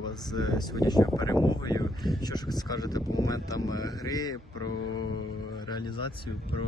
вас з сьогоднішньою перемогою. Що ж скажете по моментам е, гри, про реалізацію, про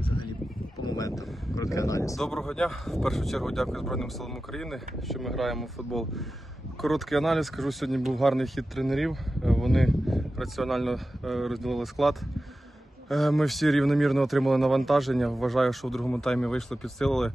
взагалі по моментам? Короткий аналіз. Доброго дня. В першу чергу дякую Збройним силам України, що ми граємо в футбол. Короткий аналіз. Скажу, сьогодні був гарний хід тренерів. Е, Вони раціонально е, розділили склад. Ми всі рівномірно отримали навантаження. Вважаю, що в другому таймі вийшли, підсилили.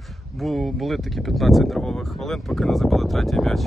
Були такі 15 нервових хвилин, поки не забили третій м'яч.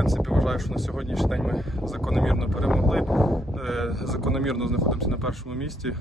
Принципі вважаю, що на сьогоднішній день ми закономірно перемогли. Е, Закономірно знаходимося на першому місці.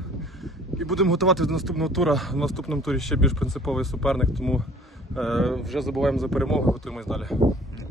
І будемо готувати до наступного тура. В наступному турі ще більш принциповий суперник, тому е, вже забуваємо за перемогу, готуємось далі.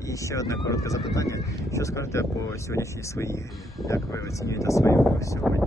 І ще одне коротке запитання. Що скажете по сьогоднішній своїй грі? Як ви оцінюєте свою гру сьогодні?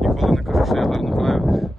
Ніколи не кажу, що я гарно граю.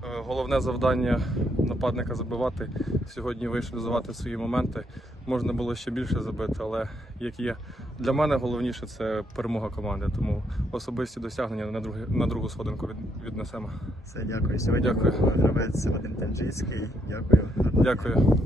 Головне завдання нападника забивати. Сьогодні вийшли звати свої моменти. Можна було ще більше забити, але як є. Для мене головніше це перемога команди. Тому особисті досягнення на, другі, на другу сходинку від, віднесемо. Все, дякую. Сьогодні Дякую. був гравець Вадим Тенджицький. Дякую. Дякую.